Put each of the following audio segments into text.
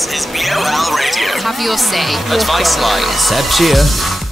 This is BOL Radio. Have your say. Advice line. Seb Cheer.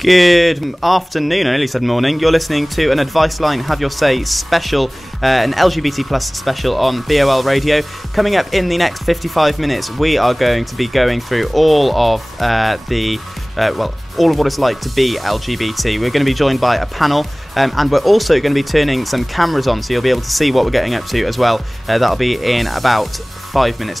Good afternoon, I nearly said morning. You're listening to an Advice Line Have Your Say special, uh, an LGBT plus special on BOL Radio. Coming up in the next 55 minutes, we are going to be going through all of uh, the, uh, well, all of what it's like to be LGBT. We're going to be joined by a panel, um, and we're also going to be turning some cameras on so you'll be able to see what we're getting up to as well. Uh, that'll be in about five minutes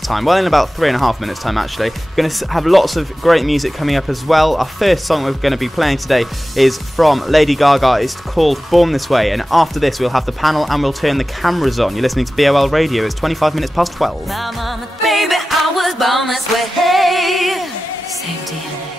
time. Well, in about three and a half minutes time, actually. We're going to have lots of great music coming up as well. Our first song we're going to be playing today is from Lady Gaga. It's called Born This Way. And after this, we'll have the panel and we'll turn the cameras on. You're listening to BOL Radio. It's 25 minutes past 12. My mama, baby, I was born this way. Hey, same DNA.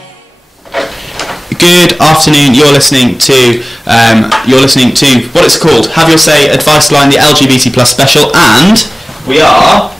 Good afternoon. You're listening to um, you're listening to what it's called. Have your say. Advice line, the LGBT plus special, and we are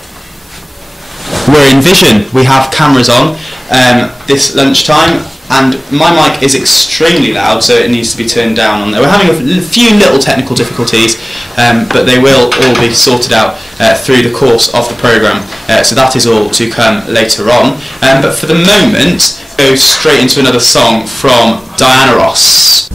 we're in Vision. We have cameras on um, this lunchtime, and my mic is extremely loud, so it needs to be turned down. On there, we're having a few little technical difficulties, um, but they will all be sorted out uh, through the course of the program. Uh, so that is all to come later on. Um, but for the moment, go straight into another song from Diana Ross.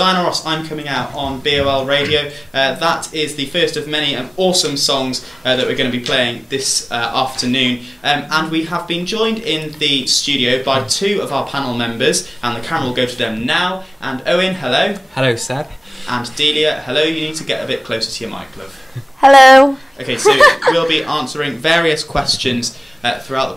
Diana Ross, I'm coming out on BOL Radio. Uh, that is the first of many um, awesome songs uh, that we're going to be playing this uh, afternoon. Um, and we have been joined in the studio by two of our panel members, and the camera will go to them now. And Owen, hello. Hello, Seb. And Delia, hello. You need to get a bit closer to your mic, love. Hello. Okay, so we'll be answering various questions uh, throughout the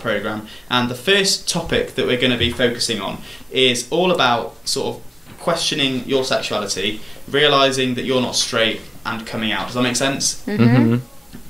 program, and the first topic that we're going to be focusing on is all about sort of questioning your sexuality, realizing that you're not straight, and coming out. Does that make sense? Mm-hmm.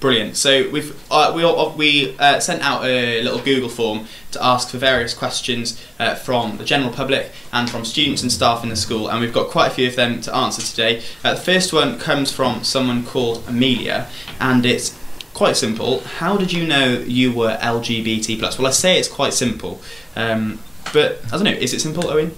Brilliant. So we've uh, we all, we uh, sent out a little Google form to ask for various questions uh, from the general public and from students and staff in the school, and we've got quite a few of them to answer today. Uh, the first one comes from someone called Amelia, and it's quite simple. How did you know you were LGBT plus? Well, I say it's quite simple, um, but I don't know. Is it simple, Owen?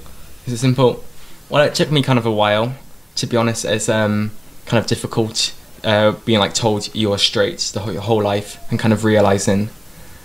Is it simple? Well, it took me kind of a while, to be honest. It's um, kind of difficult uh, being like told you are straight the whole, your whole life and kind of realizing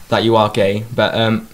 that you are gay. But um,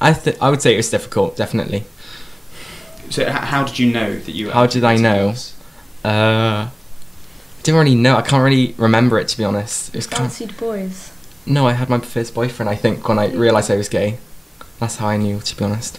I th- I would say it was difficult, definitely. So h- how did you know that you? were How did I know? Uh, I didn't really know. I can't really remember it to be honest. It was kind of, Fancied boys. no, I had my first boyfriend. I think when I realized I was gay. That's how I knew, to be honest.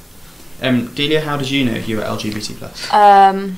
Um, Delia, how did you know you were LGBT plus? Um,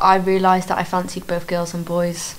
I realised that I fancied both girls and boys.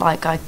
Like I,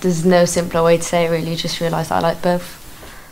there's no simpler way to say it. Really, just realised I like both.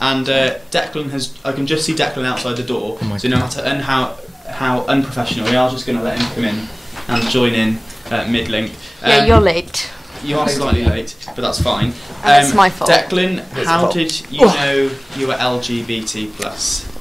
And uh, Declan has. I can just see Declan outside the door. Oh my so no matter and how how unprofessional, we are just going to let him come in and join in uh, mid link. yeah, you're late. You are slightly late, but that's fine. Um, it's my fault. Declan, how did you know you were LGBT plus?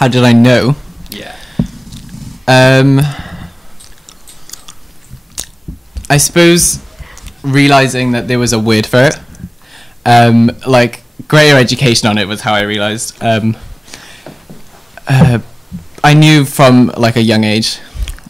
How did I know? Yeah. Um, I suppose realizing that there was a word for it, um, like greater education on it was how I realized. Um, uh, I knew from like a young age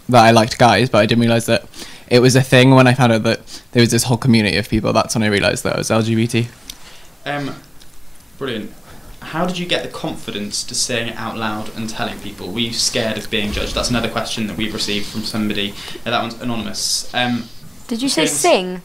that I liked guys, but I didn't realize that it was a thing when I found out that there was this whole community of people. That's when I realized that I was LGBT. Um, brilliant. How did you get the confidence to saying it out loud and telling people? Were you scared of being judged? That's another question that we've received from somebody. Uh, that one's anonymous. Um, Did you say sing?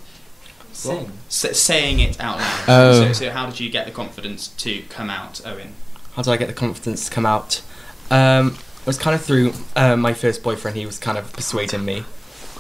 Sing. s- saying it out loud. Oh. So, so how did you get the confidence to come out, Owen? How did I get the confidence to come out? Um, it was kind of through uh, my first boyfriend. He was kind of persuading me,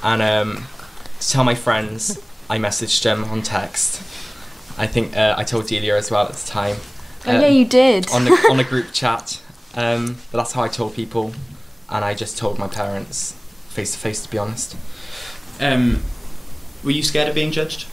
and um, to tell my friends, I messaged them on text. I think uh, I told Delia as well at the time. Oh um, yeah, you did. on the on a group chat. Um, but that's how I told people, and I just told my parents face to face. To be honest, Um, were you scared of being judged?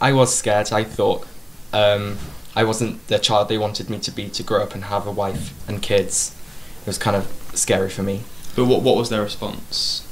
I was scared. I thought um, I wasn't the child they wanted me to be to grow up and have a wife and kids. It was kind of scary for me. But what what was their response?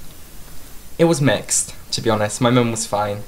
It was mixed, to be honest. My mum was fine,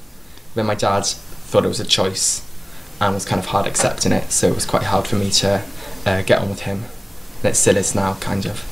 but my dad thought it was a choice and was kind of hard accepting it, so it was quite hard for me to uh, get on with him. And it still is now, kind of.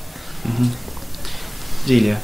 Delia.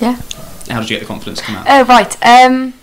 Yeah. How did you get the confidence to come out? Oh right. Um.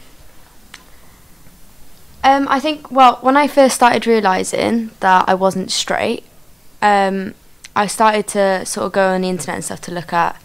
Um, I think well, when I first started realizing that I wasn't straight, um, I started to sort of go on the internet and stuff to look at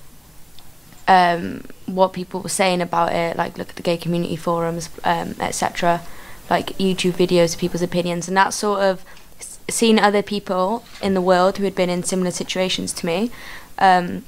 um, what people were saying about it, like look at the gay community forums, um, etc. Like YouTube videos of people's opinions, and that sort of s- seeing other people in the world who had been in similar situations to me, um,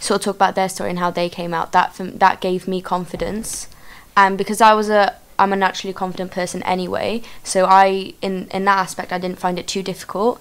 sort of talk about their story and how they came out. That from, that gave me confidence, and because I was a I'm a naturally confident person anyway, so I in in that aspect I didn't find it too difficult,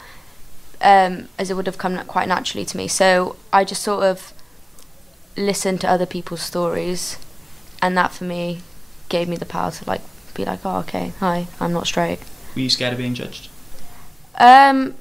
um, as it would have come quite naturally to me. So I just sort of listened to other people's stories, and that for me gave me the power to like be like, oh okay, hi, I'm not straight. Were you scared of being judged? Um,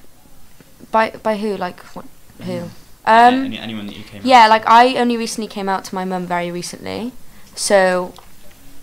by by who? Like what? Who? Um, Any, anyone that you came yeah, out like I only recently came out to my mum very recently, so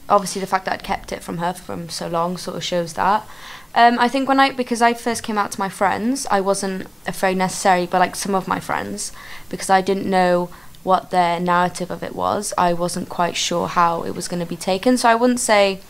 obviously the fact that I'd kept it from her from so long sort of shows that. Um, I think when I because I first came out to my friends, I wasn't afraid necessarily, but like some of my friends, because I didn't know what their narrative of it was. I wasn't quite sure how it was going to be taken, so I wouldn't say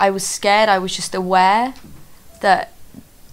I was scared. I was just aware that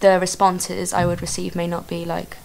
the responses I would receive may not be like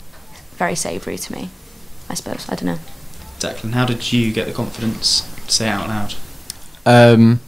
very savoury to me. I suppose I don't know. Declan, how did you get the confidence to say it out loud? Um,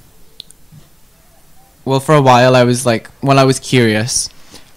well, for a while, I was like, when I was curious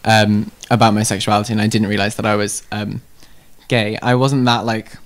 um, about my sexuality, and I didn't realize that I was um, gay. I wasn't that like,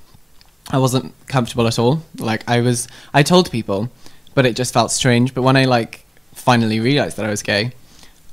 I wasn't comfortable at all. Like, I was, I told people, but it just felt strange. But when I like finally realized that I was gay,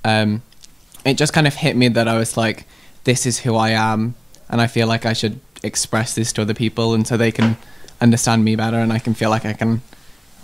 um, it just kind of hit me that I was like, this is who I am, and I feel like I should express this to other people, and so they can understand me better, and I can feel like I can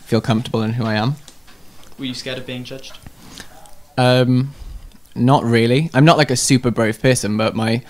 feel comfortable in who I am. Were you scared of being judged? Um, not really. I'm not like a super brave person, but my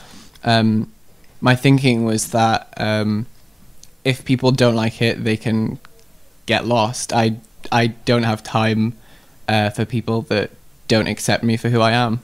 um, my thinking was that um, if people don't like it, they can get lost. I I don't have time uh, for people that don't accept me for who I am.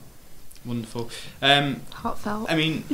Wonderful. Um, Heartfelt. I mean,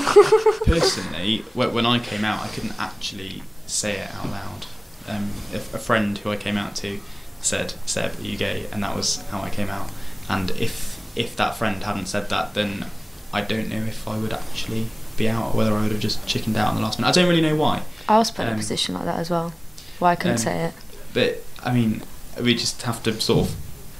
personally, when I came out, I couldn't actually say it out loud. Um, a, a friend who I came out to said, "Seb, are you gay?" and that was how I came out. And if if that friend hadn't said that, then I don't know if I would actually be out, or whether I would have just chickened out in the last minute. I don't really know why. I was put in Um, a position like that as well, why I couldn't um, say it. But I mean, we just have to sort of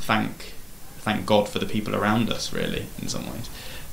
thank thank God for the people around us, really, in some ways,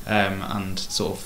um, and sort of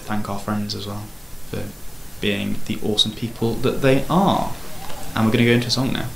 thank our friends as well for being the awesome people that they are. And we're going to go into a song now.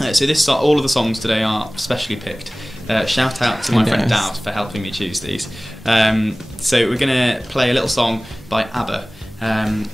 Uh, so this so- all of the songs today are specially picked. Uh, shout out to my friend Yes. Dav for helping me choose these. Um, so we're going to play a little song by ABBA. Um,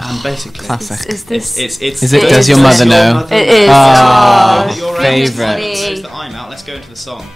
and basically, Classic. Is, is this? it's, it's, Is it Does Your Mother Know? It is. Ah, Oh, You're favourite. out. It says that I'm out. Let's go into the song.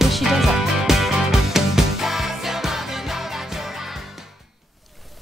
Well, she does that.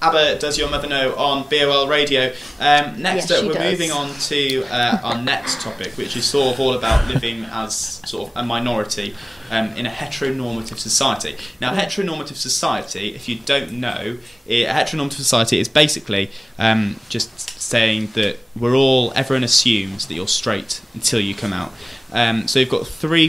ABBA Does Your Mother Know on BOL Radio. Um, next Yes, up, we're does. moving on to uh, our next topic, which is sort of all about living as sort of a minority um, in a heteronormative society. Now, heteronormative society, if you don't know, i- a heteronormative society is basically um, just saying that we're all, everyone assumes that you're straight until you come out. Um, so, you've got three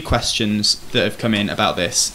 questions that have come in about this.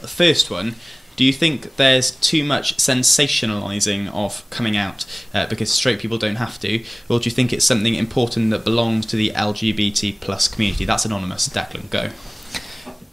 The first one do you think there's too much sensationalizing of coming out uh, because straight people don't have to, or do you think it's something important that belongs to the LGBT plus community? That's anonymous. Declan, go.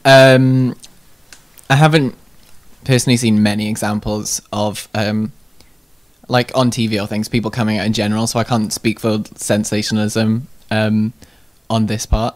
Um, I haven't personally seen many examples of um, like on TV or things people coming out in general, so I can't speak for sensationalism um, on this part.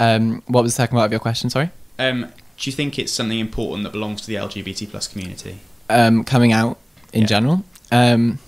Um, what was the second part of your question? Sorry. Um, do you think it's something important that belongs to the LGBT plus community? um, coming out in Yeah. general. Um,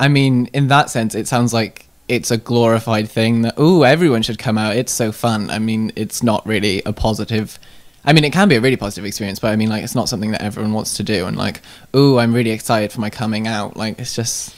I mean, in that sense, it sounds like it's a glorified thing that oh, everyone should come out. It's so fun. I mean, it's not really a positive. I mean, it can be a really positive experience, but I mean, like, it's not something that everyone wants to do. And like, oh, I'm really excited for my coming out. Like, it's just.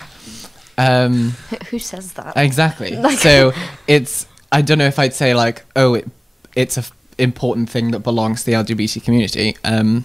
Um, Who says that? Exactly. Like- so it's I don't know if I'd say like oh it it's a f- important thing that belongs to the LGBT community. Um,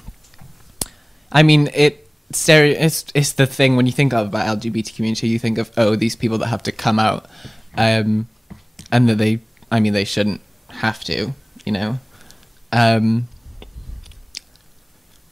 I mean it. It's it's the thing when you think of about LGBT community, you think of oh these people that have to come out, um, and that they. I mean, they shouldn't have to, you know. Um,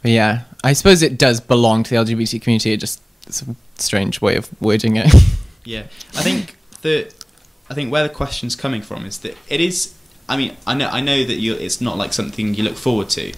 but yeah, I suppose it does belong to the LGBT community. It just it's a strange way of wording it. Yeah, I think the I think where the question's coming from is that it is. I mean, I know I know that you it's not like something you look forward to,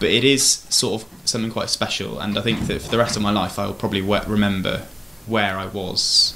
but it is sort of something quite special. And I think that for the rest of my life, I will probably we- remember where I was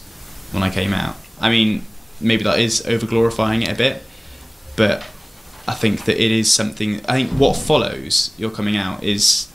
when I came out. I mean, maybe that is over glorifying it a bit, but I think that it is something. I think what follows your coming out is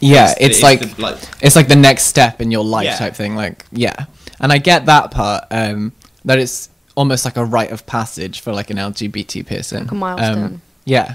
yeah, it's is like the, like it's like the next step in your life Yeah. type thing. Like yeah, and I get that part. Um, that it's almost like a rite of passage for like an LGBT person. Like a milestone. Um, yeah,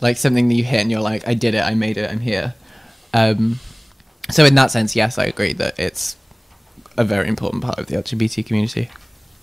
like something that you hit and you're like, I did it, I made it, I'm here. Um, so in that sense, yes, I agree that it's a very important part of the LGBT community.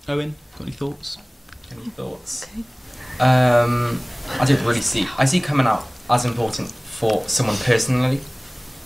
Owen. Got any thoughts? Any thoughts? Um, I don't really see. I see coming out as important for someone personally,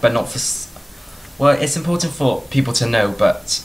but not for. Well, it's important for people to know, but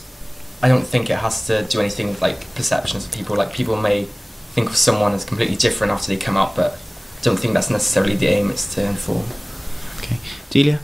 I don't think it has to do anything with like perceptions of people. Like people may think of someone as completely different after they come out, but I don't think that's necessarily the aim. It's to inform. Okay, Delia.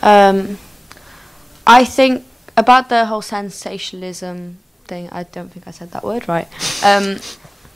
Um, I think about the whole sensationalism thing. I don't think I said that word right. Um,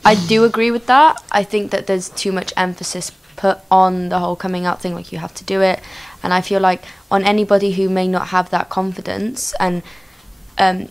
I do agree with that. I think that there's too much emphasis put on the whole coming out thing. Like you have to do it, and I feel like on anybody who may not have that confidence and um,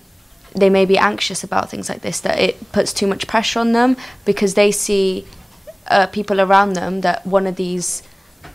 they may be anxious about things like this, that it puts too much pressure on them because they see uh, people around them that one of these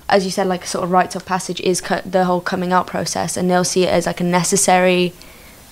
as you said, like sort of rites of passage is the whole coming out process, and they'll see it as like a necessary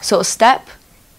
sort of step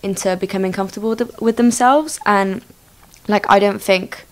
into becoming comfortable with, with themselves. And like, I don't think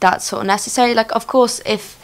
that's sort of necessary. Like, of course, if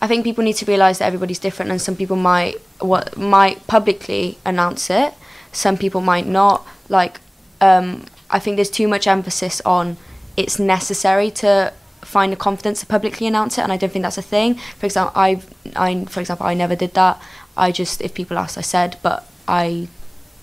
I think people need to realize that everybody's different, and some people might what might publicly announce it, some people might not. Like, um, I think there's too much emphasis on it's necessary to find the confidence to publicly announce it, and I don't think that's a thing. For example, I, I, for example, I never did that. I just, if people asked, I said, but I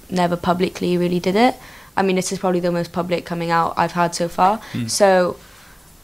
never publicly really did it. I mean, this is probably the most public coming out I've had so far. So,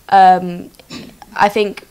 um, I think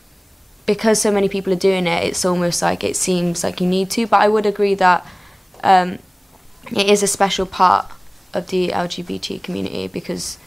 because so many people are doing it, it's almost like it seems like you need to. But I would agree that um, it is a special part of the LGBT community because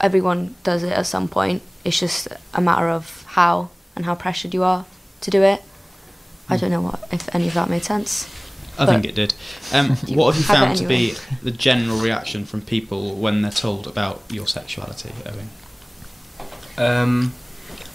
everyone does it at some point. It's just a matter of how and how pressured you are to do it. I don't know what if any of that made sense. I think it did. Um, what have you have it found to be the general reaction from people when they're told about your sexuality, Owen? Um,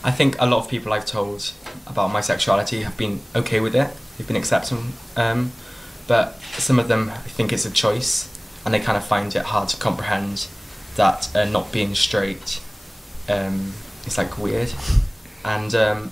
I think a lot of people I've told about my sexuality have been okay with it. They've been accepting, um, but some of them I think it's a choice, and they kind of find it hard to comprehend that uh, not being straight um, is like weird. And um,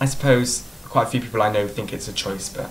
I suppose quite a few people I know think it's a choice, but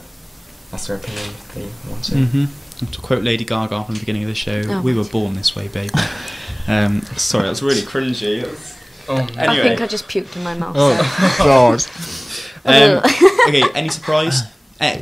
that's their opinion if they want to. Mm-hmm. To quote Lady Gaga from the beginning of the show, Oh, "We were born this way, baby." um, sorry, that's really cringy. That's- Oh, I think I just puked in my mouth. Oh. so- God. Um, okay, any surprise? Eh,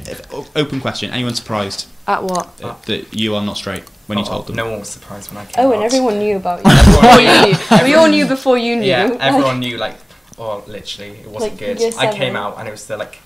open question. Anyone surprised At what? uh, that you are not straight when you told them? No one was surprised when I came out. Oh, out. and everyone knew about you. Before knew. you knew. We all knew before you knew. Yeah, everyone knew like, oh, literally, it wasn't Like, good. year I came out and it was the like,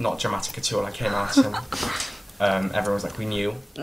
not dramatic at all. I came out and um, everyone was like, we knew.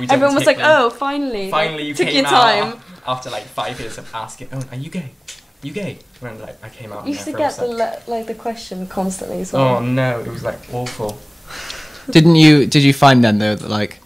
We Everyone was like, particularly- "Oh, finally!" finally you took came your out time. after like five years of asking, oh, are you gay? you gay? When like I came out, You and used to everyone get the like, le- like the question constantly as well. oh no, it was like awful. Didn't you? Did you find then though that like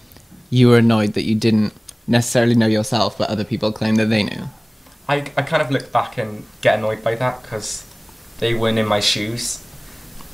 you were annoyed that you didn't necessarily know yourself, but other people claimed that they knew? I, I kind of look back and get annoyed by that because they weren't in my shoes,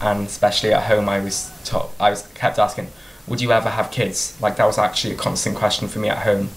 and especially at home, I was taught, I was kept asking, "Would you ever have kids?" Like that was actually a constant question for me at home,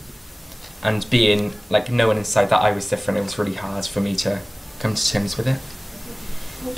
and being like knowing inside that I was different, it was really hard for me to come to terms with it.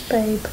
Babe,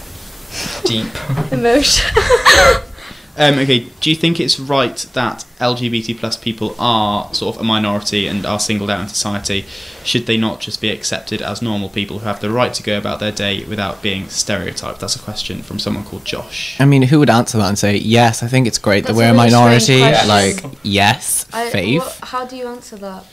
Deep. emotion. Um, okay, do you think it's right that LGBT plus people are sort of a minority and are singled out in society? Should they not just be accepted as normal people who have the right to go about their day without being stereotyped? That's a question from someone called Josh. I mean, who would answer that and say, yes, I think it's great That's that we're a a really minority? Like, yes, I- Faith. what- how do you answer that?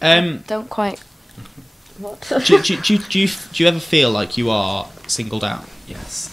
Um, Don't quite. What? do, do, do, do, you, do you ever feel like you are singled out? Yes.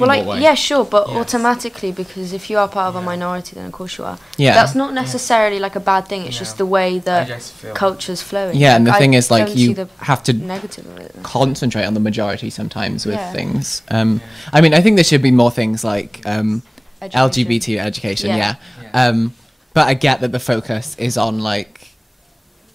Well, what like, way? yeah, sure, but Yes. automatically, because if you are part of a minority, then of course you are. Yeah. That's not necessarily like a bad thing. It's just the way that culture's flowing. Yeah, and the I thing is, like, you have to negative concentrate on the majority sometimes with Yeah. things. Um, I mean, I think there should be more things like um, Education. LGBT education, yeah. Yeah. Yeah. Um, but I get that the focus is on like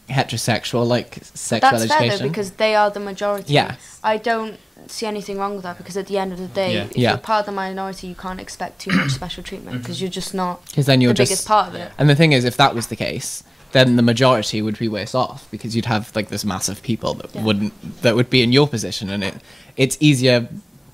heterosexual, like sexual That's fair education. though, because they are the majority. Yeah. I don't see anything wrong with that because at the end of the day, Yeah. if Yeah. you're part of the minority, you can't expect too much special treatment because you're just not 'Cause then you're the just biggest part of it. And the thing is, if that was the case, then the majority would be worse off because you'd have like this mass of people that Yeah. wouldn't that would be in your position, and it it's easier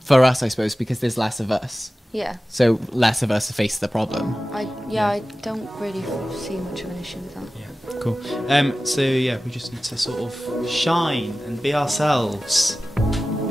for us, I suppose, because there's less of us. Yeah. So less of us face the problem. I yeah, I don't really see much of an issue with that. Cool. Um, so yeah, we just need to sort of shine and be ourselves.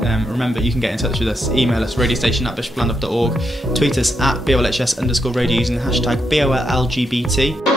Um, remember, you can get in touch with us. Email us radiostation at bishopofllandaff.org. Tweet us at bolhs underscore radio using the hashtag BOLLGBT.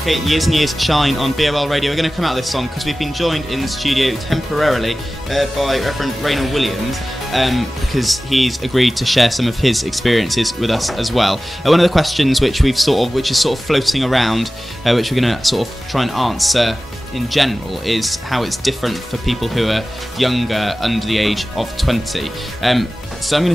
Okay, years and years shine on BOL Radio. We're going to come out of this song because we've been joined in the studio temporarily uh, by Reverend Rayner Williams um, because he's agreed to share some of his experiences with us as well. Uh, one of the questions which we've sort of, which is sort of floating around, uh, which we're going to sort of try and answer in general, is how it's different for people who are younger, under the age of 20. Um, so I'm going to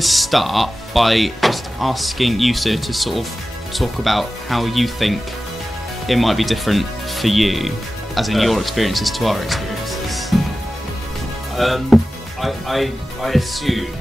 start by just asking you, sir, to sort of talk about how you think it might be different for you, as in Uh, your experiences to our experiences. Um, I, I, I assume,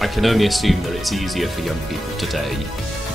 I can only assume that it's easier for young people today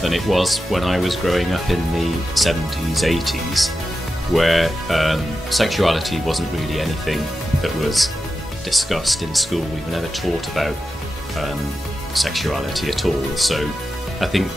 than it was when I was growing up in the 70s, 80s, where um, sexuality wasn't really anything that was discussed in school. We were never taught about um, sexuality at all. So I think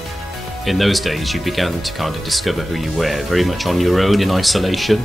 in those days you began to kind of discover who you were very much on your own in isolation.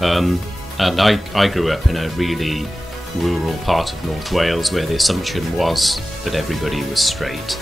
Um, and I, I grew up in a really rural part of North Wales where the assumption was that everybody was straight.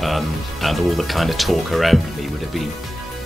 Um, and all the kind of talk around me would have been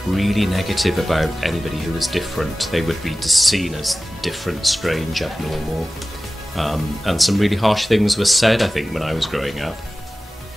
really negative about anybody who was different. They would be seen as different, strange, abnormal. Um, and some really harsh things were said, I think, when I was growing up,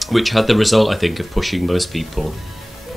which had the result, I think, of pushing most people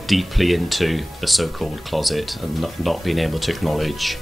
deeply into the so called closet and not, not being able to acknowledge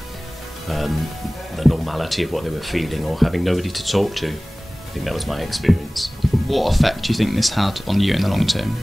um, the normality of what they were feeling or having nobody to talk to. I think that was my experience. What effect do you think this had on you in the long term?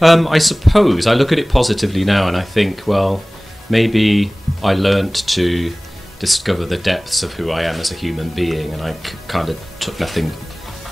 Um, I suppose I look at it positively now and I think, well, maybe I learnt to discover the depths of who I am as a human being and I c- kind of took nothing,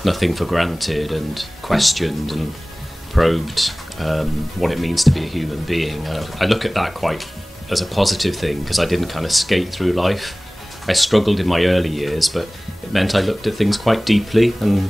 nothing for granted and questioned and probed um, what it means to be a human being. I, I look at that quite as a positive thing because I didn't kind of skate through life. I struggled in my early years, but it meant I looked at things quite deeply, and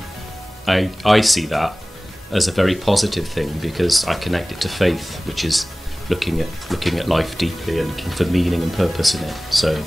I I see that as a very positive thing because I connect it to faith, which is looking at looking at life deeply and looking for meaning and purpose in it. So,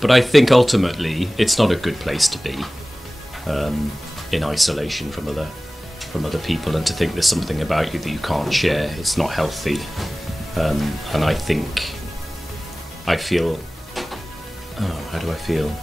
but I think ultimately it's not a good place to be um, in isolation from other from other people, and to think there's something about you that you can't share. It's not healthy, um, and I think I feel. Oh, how do I feel?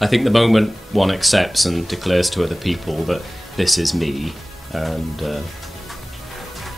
I think the moment one accepts and declares to other people that this is me, and uh,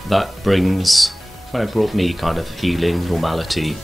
that brings, well, it brought me kind of healing, normality.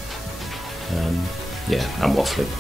Um, yeah, I'm waffling.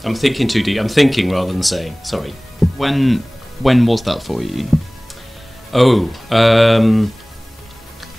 I'm thinking too deep. I'm thinking rather than saying. Sorry. When when was that for you? Oh, um,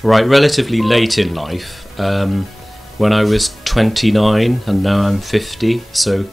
right, relatively late in life. Um, when I was 29 and now I'm 50, so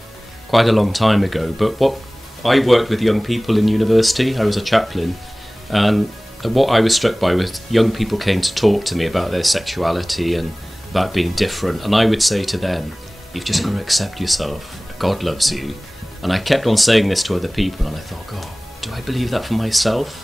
quite a long time ago. But what I worked with young people in university, I was a chaplain, and what I was struck by was young people came to talk to me about their sexuality and about being different, and I would say to them, You've just got to accept yourself. God loves you. And I kept on saying this to other people, and I thought, God, do I believe that for myself?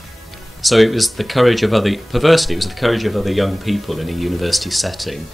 So it was the courage of other, perversely, it was the courage of other young people in a university setting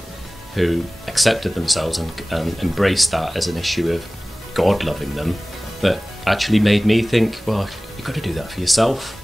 who accepted themselves and, and embraced that as an issue of God loving them that actually made me think, well, you've got to do that for yourself.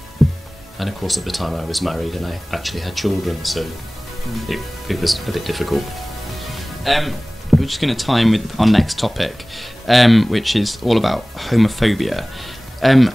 And of course, at the time I was married and I actually had children, so it, it was a bit difficult. Um, we're just going to tie in with our next topic, um, which is all about homophobia. Um,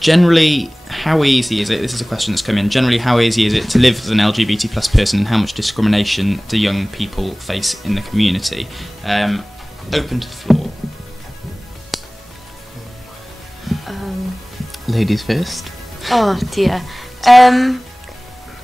generally, how easy is it? This is a question that's come in. Generally, how easy is it to live as an LGBT plus person, and how much discrimination do young people face in the community? Um, open to the floor. Ladies first. Oh dear. Um,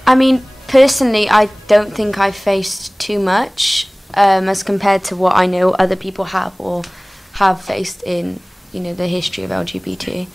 I mean, personally, I don't think I faced too much um, as compared to what I know other people have or have faced in, you know, the history of LGBT.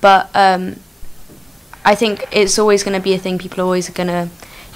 But um, I think it's always going to be a thing. People are always going to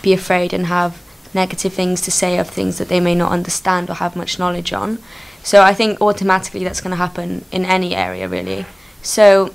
be afraid and have negative things to say of things that they may not understand or have much knowledge on. So I think automatically that's going to happen in any area, really. So,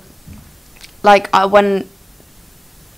like I, when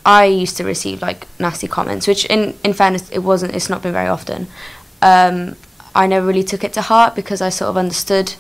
I used to receive like nasty comments, which in in fairness it wasn't. It's not been very often. Um, I never really took it to heart because I sort of understood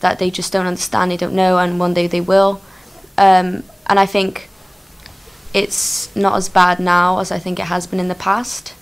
that they just don't understand, they don't know, and one day they will. Um, and I think it's not as bad now as I think it has been in the past.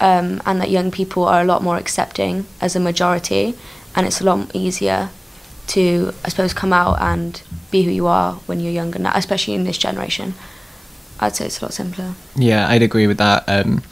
Um, and that young people are a lot more accepting as a majority, and it's a lot easier to, I suppose, come out and be who you are when you're younger now, especially in this generation. I'd say it's a lot simpler. Yeah, I'd agree with that. Um,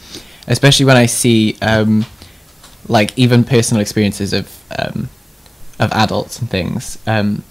especially when I see, um, like, even personal experiences of um, of adults and things um,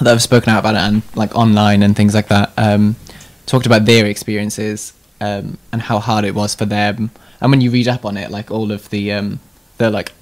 that have spoken out about it and like online and things like that. Um, talked about their experiences um, and how hard it was for them. And when you read up on it, like all of the um, the like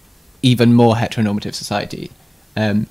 even more heteronormative society um,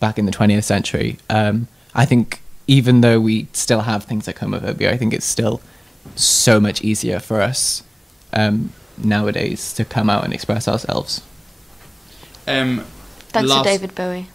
back in the 20th century, um, I think even though we still have things like homophobia, I think it's still so much easier for us um, nowadays to come out and express ourselves. Um, Thanks last, to David Bowie.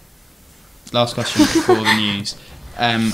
Last question before the news. Um,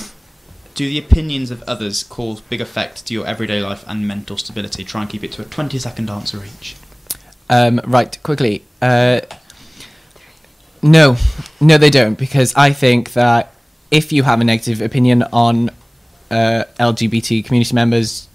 do the opinions of others cause big effect to your everyday life and mental stability? Try and keep it to a 20 second answer each. Um, right, quickly. Uh, no, no, they don't, because I think that if you have a negative opinion on uh, LGBT community members,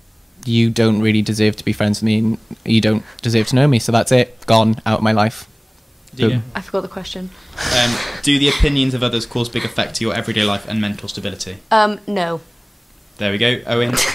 you don't really deserve to be friends with me, you don't deserve to know me. So that's it. Gone out of my life. Dina? I forgot the question. Um, do the opinions of others cause big effect to your everyday life and mental stability? Um, no. There we go. Owen.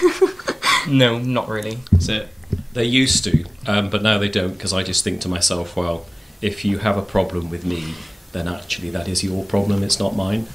No, not really. That's it. They used to, um, but now they don't because I just think to myself, well, if you have a problem with me, then actually that is your problem, it's not mine.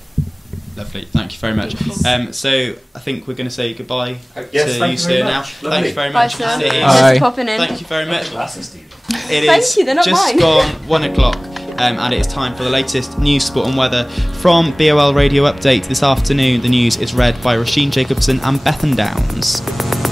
Lovely. Thank you very much. Um, so I think we're going to say goodbye yes, to you, you sir. Now, much. thank you very Bye, much. sir. Bye. Thanks for popping in. Thank you very much. It is Thank you, they're not just mine. gone one o'clock, um, and it is time for the latest news, sport, and weather from BOL Radio Update this afternoon. The news is read by Roisin Jacobson and Bethan Downs.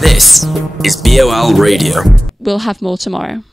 This is BOL Radio. We'll have more tomorrow.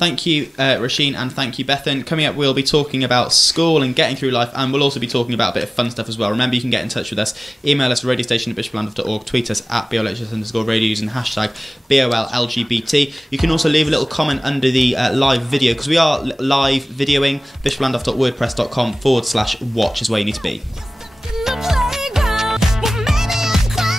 Thank you, uh, Roisin, and thank you, Bethan. Coming up, we'll be talking about school and getting through life, and we'll also be talking about a bit of fun stuff as well. Remember, you can get in touch with us. Email us at radiostation at bishopofllandaff.org, tweet us at BOLHS underscore radio using hashtag BOLLGBT. You can also leave a little comment under the uh, live video, because we are live videoing. bishopofllandaff.wordpress.com forward slash watch is where you need to be.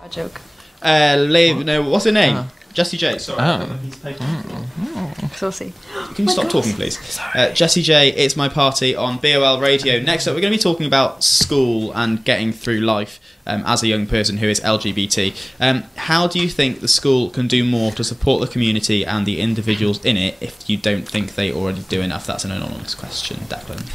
A joke. Uh, leave, no, what's her name? Jessie J. Sorry. Oh. Saucy. Can you stop talking, please? Uh, Jessie J, it's my party on BOL Radio. Next up, we're going to be talking about school and getting through life um, as a young person who is LGBT. Um, how do you think the school can do more to support the community and the individuals in it if you don't think they already do enough? That's an anonymous question, Declan.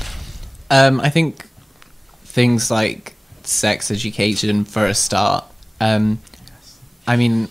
Um, I think things like sex education for a start. Um, I mean,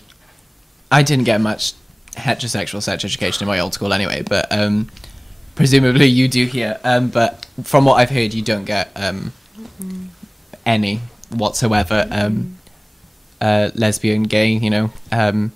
I didn't get much heterosexual sex education in my old school anyway, but um, presumably you do here. Um, but from what I've heard, you don't get um, any whatsoever. Um, uh, lesbian, gay, you know, um,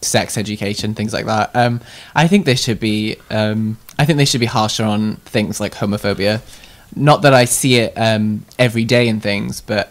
sex education, things like that. Um, I think they should be. I think they should be harsher on things like homophobia. not that I see it every day in things, but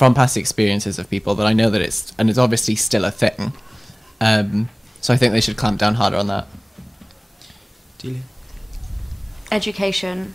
from past experiences of people that I know that it's and it's obviously still a thing. Um, so I think they should clamp down harder on that. Delia? Education,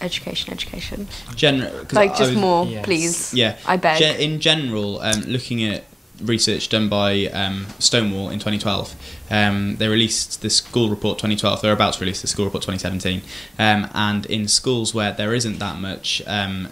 education, education. Gen- Like just was- more, Yes. please. Yeah. I beg. Gen- in general, um, looking at research done by um, Stonewall in 2012, um, they released the school report 2012. They're about to release the school report 2017. Um, and in schools where there isn't that much um,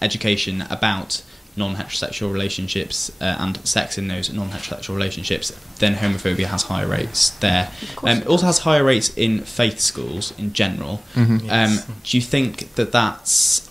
education about non-heterosexual relationships uh, and sex in those non-heterosexual relationships, then homophobia has higher rates there. course Um, it it also has higher rates in faith schools in general. Mhm. Um, do you think that that's?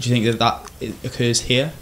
Do you think that that occurs here?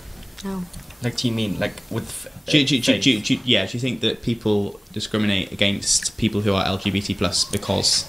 No. Like, do you mean like with? f- Do, uh, do, do, do, yeah, do you think that people discriminate against people who are LGBT plus because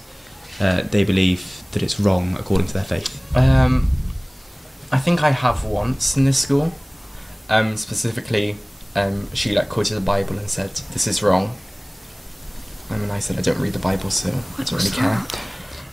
uh, they believe that it's wrong according to their faith? Um, I think I have once in this school. Um, specifically, um, she like quoted the Bible and said, "This is wrong." Um, and I said, "I don't read the Bible, so I don't really care."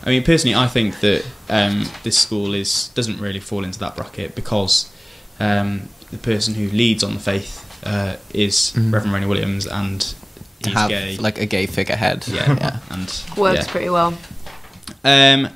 I mean, personally, I think that um, this school is doesn't really fall into that bracket because um, the person who leads on the faith uh, is Mhm. Reverend Rayner Williams, and To he's have gay. like a gay figurehead. yeah, yeah. and Works yeah. pretty well. Um,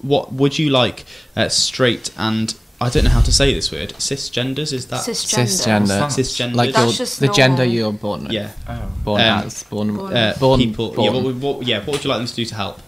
what would you like? Uh, straight and I don't know how to say this word. Cisgenders is that Cisgender. Cisgender. What's that? cisgender? Like That's your, just the gender you're born with. yeah, Oh. Born Um, as. Born. Born uh, born. people. born. Yeah, what, would- what, yeah. What would you like them to do to help?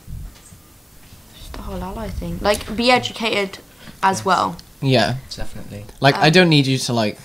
Just the whole ally thing. Like, be educated as Yes. well. yeah. Definitely. Like I Um, don't need you to like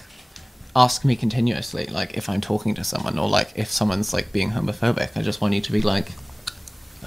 ask me continuously like if I'm talking to someone or like if someone's like being homophobic. I just want you to be like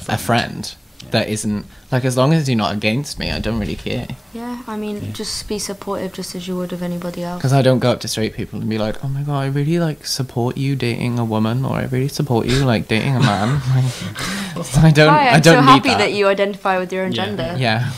a friend that isn't like as long as you're not against me, I don't really care. Yeah, I mean, just be supportive just as you would of anybody else. Because I don't go up to straight people and be like, "Oh my god, I really like support you dating a woman, or I really support you like dating a man." I don't. Hi, I'm I don't so need happy that. that. you identify with your own Yeah. gender. Yeah.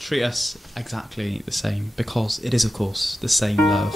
Treat us exactly the same because it is, of course, the same love.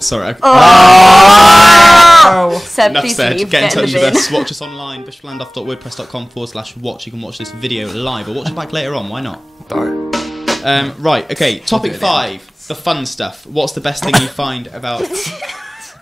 Sorry. I, Oh, Seb, Enough please said. leave. Get in Get in touch with us. Watch us online, bishopofllandaff.wordpress.com forward slash watch. You can watch this video live or watch it back later on. Why not? Um, right, okay. Topic five the fun stuff. What's the best thing you find about.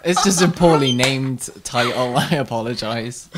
It's just a poorly named title. I apologize.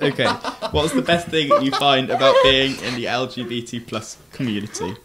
Okay. What's the best thing you find about being in the LGBT plus community?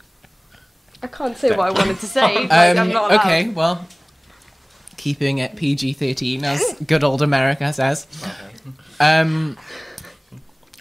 I can't say what I wanted to say. Like, I'm Um, not allowed. okay, well, keeping it PG thirteen as good old America says. Um,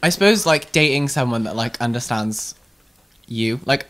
I suppose like dating someone that like understands you, like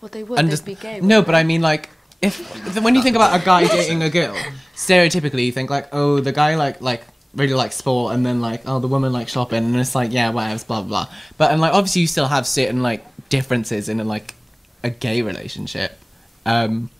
Well, they would. under- They'd be gay. no, but? I mean like if when you think about a guy dating a girl, stereotypically you think like oh the guy like like really likes sport and then like oh the woman likes shopping and it's like yeah whatever blah blah blah. But and like obviously you still have certain like differences in a, like a gay relationship. Um,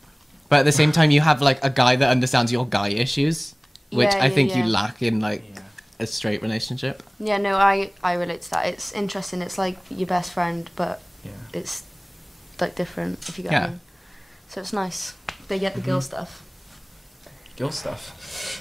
but at the same time you have like a guy that understands your guy issues, which Yeah, I yeah, think you lack in like Yeah. a straight relationship. Yeah, no, I I relate to that. It's interesting. It's like your best friend, but Yeah. it's like different. If you get Yeah. me. So it's nice. They get the Mm-hmm. girl stuff. Girl stuff.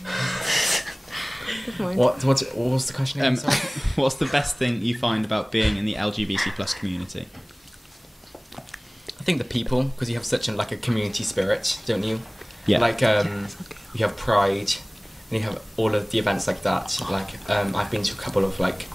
Never. What? What? What was the question? Again? Um, what's the best thing you find about being in the LGBT plus community? I think the people, because you have such a, like a community spirit, don't you? Yeah. Like um, you have pride, and you have all of the events like that. Like um, I've been to a couple of like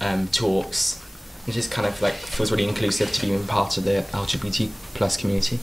um, talks. which is kind of like feels really inclusive to be part of the LGBT plus community.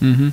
Mm-hmm.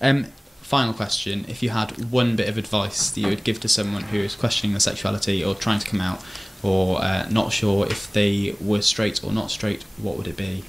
Um, final question: If you had one bit of advice that you would give to someone who is questioning their sexuality or trying to come out, or uh, not sure if they were straight or not straight, what would it be?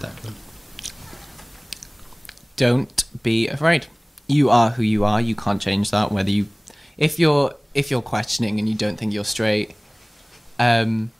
Declan? Don't be afraid. You are who you are. You can't change that. Whether you, if you're if you're questioning and you don't think you're straight, um,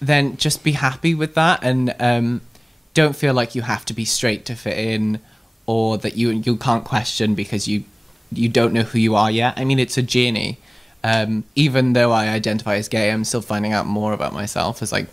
then just be happy with that and um, don't feel like you have to be straight to fit in, or that you you can't question because you you don't know who you are yet. I mean, it's a journey. Um, even though I identify as gay, I'm still finding out more about myself as I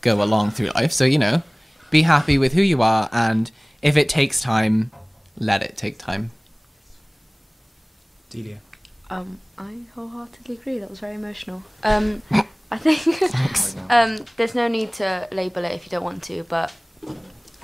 go along through life. So you know, be happy with who you are, and if it takes time, let it take time. Delia. Um, I wholeheartedly agree. That was very emotional. Um, I think um, there's no need to label it if you don't want to, but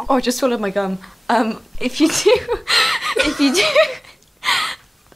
Oh, I just swallowed my gum. Um, if you do, if you do,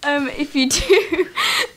um, if you do,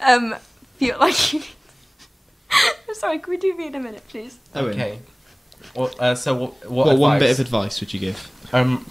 um, feel like you. I'm sorry. Can we do me in a minute, please? Owen, Okay. Well, uh, so what? What, What one bit of advice? advice would you give? Um,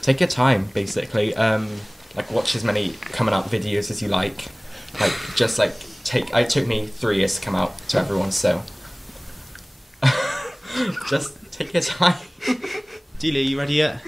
take your time, basically. Um, like watch as many coming out videos as you like. Like just like take. It took me three years to come out to everyone, so just take your time. Delia, you ready yet?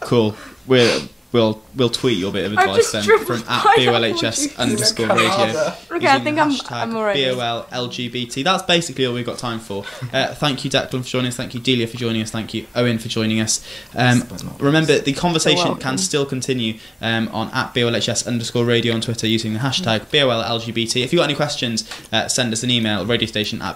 cool. We'll we'll we'll tweet your bit of advice just then from at bolhs underscore radio. on. Okay, I think the I'm- hashtag I'm already. BOL LGBT. That's basically all we've got time for. Uh, thank you, Declan, for joining us. Thank you, Delia, for joining us. Thank you, Owen, for joining us. Um, Yes, but not remember, the conversation can still continue um, on at BOLHS underscore radio on Twitter using the hashtag BOLLGBT. If you've got any questions, uh, send us an email, radio station at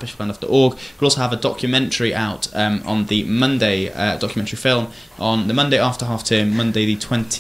bishopofllandaff.org. We'll also have a documentary out um, on the Monday, uh, documentary film, on the Monday after half term, Monday the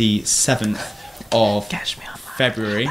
the 7th of February.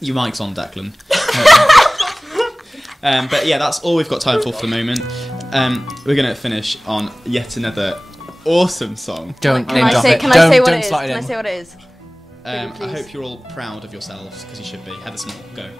Your mic's on, Declan. um, but yeah, that's all we've got time for for the moment. Um, we're going to finish on yet another awesome song. Don't can name I drop say, it. Can, I say, what it is? can I say what it is? Um, I hope you're all proud of yourselves because you should be. Heather Small, go.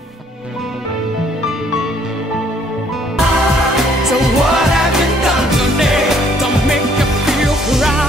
So what have you done make you feel?